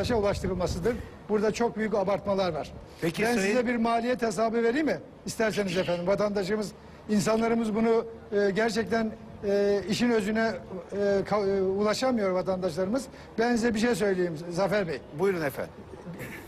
vatandaşa ulaştırılmasıdır. Burada çok büyük abartmalar var. Peki ben sayın- size bir maliyet hesabı vereyim mi? İsterseniz efendim. Vatandaşımız, insanlarımız bunu e, gerçekten e, işin özüne e, ka- e, ulaşamıyor vatandaşlarımız. Ben size bir şey söyleyeyim Zafer Bey. Buyurun efendim.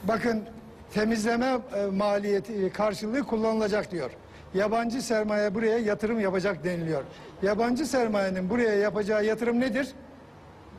Bakın temizleme e, maliyeti e, karşılığı kullanılacak diyor. Yabancı sermaye buraya yatırım yapacak deniliyor. Yabancı sermayenin buraya yapacağı yatırım nedir?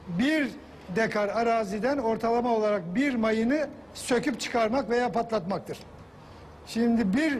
Bir dekar araziden ortalama olarak bir mayını söküp çıkarmak veya patlatmaktır. Şimdi bir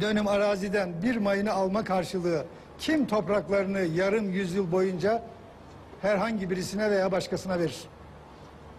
dönüm araziden bir mayını alma karşılığı kim topraklarını yarım yüzyıl boyunca herhangi birisine veya başkasına verir?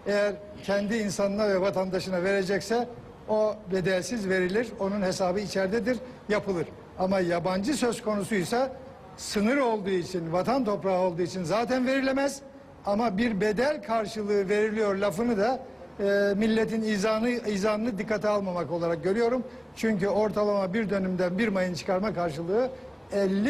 Eğer kendi insanına ve vatandaşına verecekse o bedelsiz verilir. Onun hesabı içeridedir, yapılır. Ama yabancı söz konusuysa sınır olduğu için, vatan toprağı olduğu için zaten verilemez. Ama bir bedel karşılığı veriliyor lafını da e, milletin izanı, izanını dikkate almamak olarak görüyorum. Çünkü ortalama bir dönümden bir mayın çıkarma karşılığı 50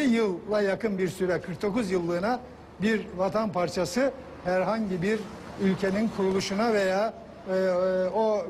yıla yakın bir süre 49 yıllığına bir vatan parçası herhangi bir ülkenin kuruluşuna veya e, e, o e,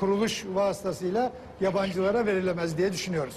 kuruluş vasıtasıyla yabancılara verilemez diye düşünüyoruz.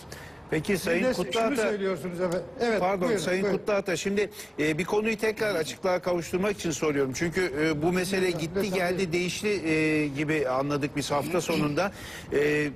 Peki Sayın söylüyorsunuz efendim. Evet, Pardon buyurun, Sayın buyurun. Kutluata şimdi e, bir konuyu tekrar açıklığa kavuşturmak için soruyorum. Çünkü e, bu mesele gitti geldi değişti e, gibi anladık biz hafta sonunda. E,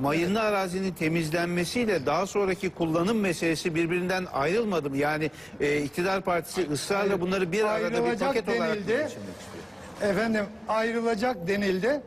mayınlı arazinin temizlenmesiyle daha sonraki kullanım meselesi birbirinden ayrılmadı mı? Yani e, iktidar partisi ısrarla bunları bir arada bir Ayrılacak paket olarak denildi. geçirmek istiyor? Efendim ayrılacak denildi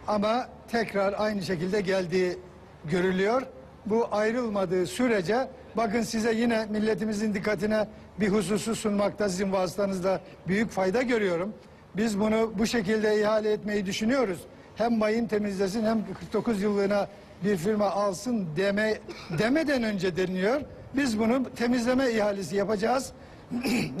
ama tekrar aynı şekilde geldiği görülüyor. Bu ayrılmadığı sürece bakın size yine milletimizin dikkatine bir hususu sunmakta sizin vasıtanızda büyük fayda görüyorum. Biz bunu bu şekilde ihale etmeyi düşünüyoruz. Hem mayın temizlesin hem 49 yıllığına bir firma alsın deme demeden önce deniliyor. Biz bunu temizleme ihalesi yapacağız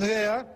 veya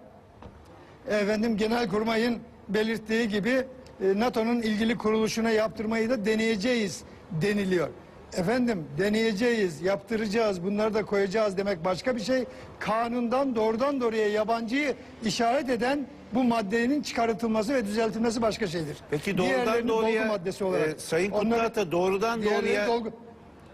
efendim Genelkurmay'ın belirttiği gibi e, NATO'nun ilgili kuruluşuna yaptırmayı da deneyeceğiz deniliyor. Efendim deneyeceğiz, yaptıracağız, bunları da koyacağız demek başka bir şey. Kanundan doğrudan doğruya yabancıyı işaret eden bu maddenin çıkartılması ve düzeltilmesi başka şeydir. Peki doğrudan Diğerlerini doğruya dolgu maddesi olarak. e, Sayın Onları- Kutluata doğrudan diğerleri doğruya dolgu-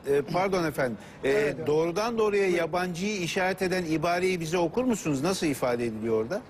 E, pardon efendim. E, Evet, evet. Doğrudan doğruya yabancıyı işaret eden ibareyi bize okur musunuz? Nasıl ifade ediliyor orada?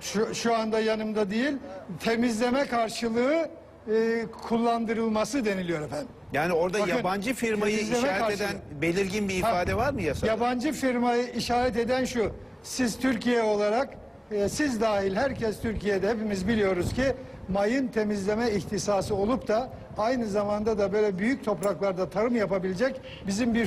Şu, şu anda yanımda değil, temizleme karşılığı e, kullandırılması deniliyor efendim. Yani orada Bakın, yabancı firmayı işaret karşılığı. eden belirgin bir ifade var mı yasada? Yabancı firmayı işaret eden şu. Siz Türkiye olarak e, siz dahil herkes Türkiye'de hepimiz biliyoruz ki mayın temizleme ihtisası olup da aynı zamanda da böyle büyük topraklarda tarım yapabilecek bizim bir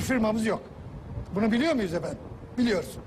firmamız yok. Bunu biliyor muyuz efendim? Biliyoruz.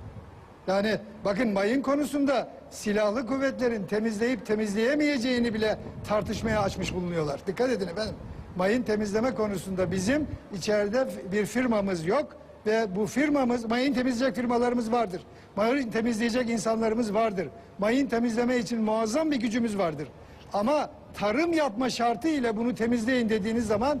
Yani bakın mayın konusunda silahlı kuvvetlerin temizleyip temizleyemeyeceğini bile tartışmaya açmış bulunuyorlar. Dikkat edin efendim. Mayın temizleme konusunda bizim içeride bir firmamız yok ve bu firmamız mayın temizleyecek firmalarımız vardır. Mayın temizleyecek insanlarımız vardır. Mayın temizleme için muazzam bir gücümüz vardır. Ama tarım yapma şartı ile bunu temizleyin dediğiniz zaman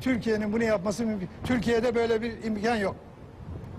Türkiye'nin bunu yapması mümkün. Türkiye'de böyle bir imkan yok.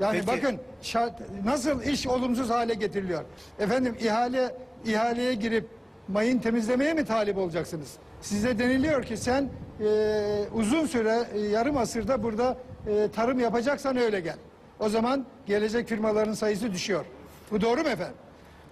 Yani Peki. bakın şart, nasıl iş olumsuz hale getiriliyor. Efendim ihale ihaleye girip mayın temizlemeye mi talip olacaksınız? Size deniliyor ki sen e, uzun süre e, yarım asırda burada e, tarım yapacaksan öyle gel. O zaman gelecek firmaların sayısı düşüyor. Bu doğru mu efendim?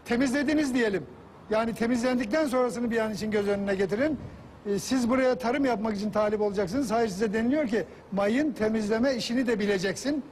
Temizlediniz diyelim. Yani temizlendikten sonrasını bir an için göz önüne getirin. E, siz buraya tarım yapmak için talip olacaksınız. Hayır size deniliyor ki mayın temizleme işini de bileceksin.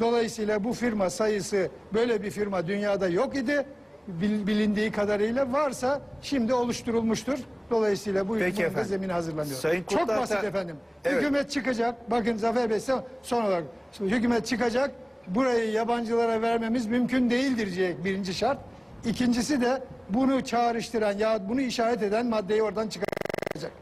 Dolayısıyla bu firma sayısı böyle bir firma dünyada yok idi. Bil- Bilindiği kadarıyla varsa şimdi oluşturulmuştur. Dolayısıyla bu Peki hükümetin efendim. zemin hazırlanıyor. Sayın Çok Kurtlar basit efendim. Evet. Hükümet çıkacak. Bakın Zafer Bey son- son olarak şimdi hükümet çıkacak. Burayı yabancılara vermemiz mümkün değildir diyecek birinci şart. İkincisi de bunu çağrıştıran ya bunu işaret eden maddeyi oradan çıkaracak.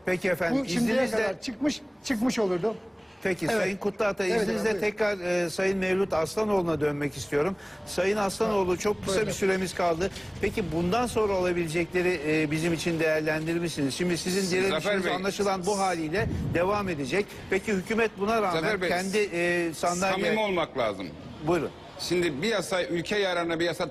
Peki efendim Bu şimdiye izninizle kadar çıkmış çıkmış olurdu. Peki Evet. Sayın Kutluata Evet, izninizle evet, tekrar e, Sayın Mevlüt Aslanoğlu'na dönmek istiyorum. Sayın Aslanoğlu çok kısa Buyurun. bir süremiz kaldı. Peki bundan sonra olabilecekleri e, bizim için değerlendirir misiniz? Şimdi sizin direnişiniz anlaşılan bu haliyle devam edecek. Peki hükümet buna rağmen Zafer Bey, kendi e, sandalye... Samimi olmak lazım. Buyurun. Şimdi bir yasa ülke yararına bir yasa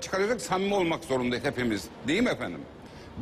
çıkarıyorsak samimi olmak zorundayız hepimiz. Değil mi efendim?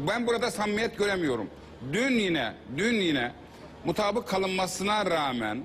Ben burada samimiyet göremiyorum. dün yine dün yine mutabık kalınmasına rağmen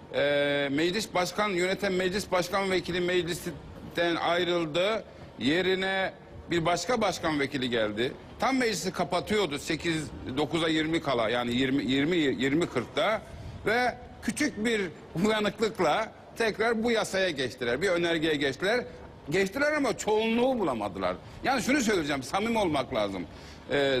e, meclis başkan yöneten meclis başkan vekili meclisten ayrıldı. Yerine bir başka başkan vekili geldi. Tam meclisi kapatıyordu 8 9'a 20 kala yani 20 20 20 40'da ve küçük bir uyanıklıkla tekrar bu yasaya geçtiler. Bir önergeye geçtiler. Geçtiler ama çoğunluğu bulamadılar. Yani şunu söyleyeceğim, samimi olmak lazım e,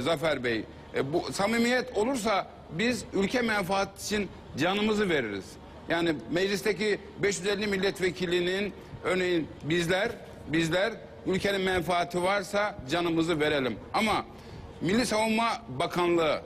Zafer Bey. E, bu samimiyet olursa biz ülke menfaat için canımızı veririz. Yani meclisteki 550 milletvekilinin örneğin bizler, bizler ülkenin menfaati varsa canımızı verelim. Ama Milli Savunma Bakanlığı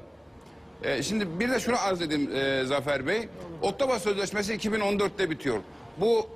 e, şimdi bir de şunu arz edeyim e, Zafer Bey. Ottawa Sözleşmesi 2014'te bitiyor. Bu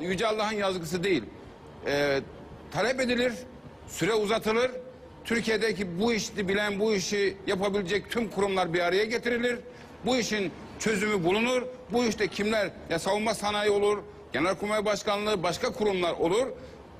Yüce Allah'ın yazgısı değil. E, talep edilir, süre uzatılır. Türkiye'deki bu işi bilen, bu işi yapabilecek tüm kurumlar bir araya getirilir. Bu işin çözümü bulunur. Bu işte kimler, ya savunma sanayi olur, Genelkurmay Başkanlığı, başka kurumlar olur.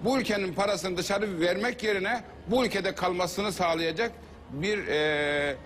Bu ülkenin parasını dışarı vermek yerine bu ülkede kalmasını sağlayacak bir e,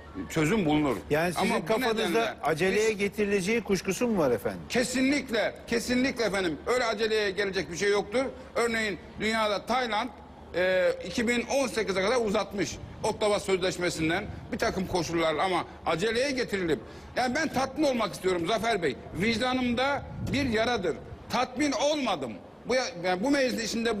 çözüm bulunur. Yani sizin Ama kafanızda nedenle aceleye biz getirileceği kuşkusu mu var efendim? kesinlikle, kesinlikle efendim öyle aceleye gelecek bir şey yoktur. Örneğin dünyada Tayland e, 2018'e kadar uzatmış Ottawa Sözleşmesi'nden bir takım koşullarla ama aceleye getirilip yani ben tatmin olmak istiyorum Zafer Bey. Vicdanımda bir yaradır. Tatmin olmadım. Bu, ya- yani bu meclis içinde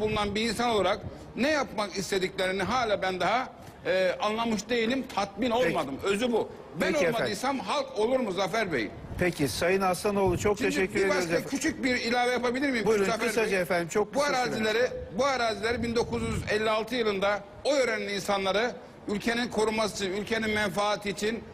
bulunan bir insan olarak ne yapmak istediklerini hala ben daha e, anlamış değilim. Tatmin olmadım. Özü bu. Ben Peki efendim. olmadıysam halk olur mu Zafer Bey? Peki Sayın Aslanoğlu çok Şimdi teşekkür bir ediyoruz başka efendim. küçük bir ilave yapabilir miyim? Buyurun, Zafer kısaca Bey? efendim, çok Bu arazileri, bu arazileri 1956 yılında o yörenin insanları ülkenin koruması ülkenin menfaati için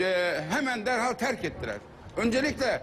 e, hemen derhal terk ettiler. Öncelikle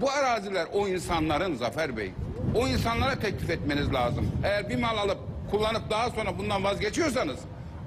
bu araziler o insanların Zafer Bey. O insanlara teklif etmeniz lazım. Eğer bir mal alıp kullanıp daha sonra bundan vazgeçiyorsanız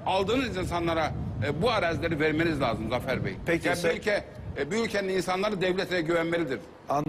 aldığınız insanlara e, bu arazileri vermeniz lazım Zafer Bey. Peki, bir ülke, e, bir ülkenin insanları devletine güvenmelidir. An-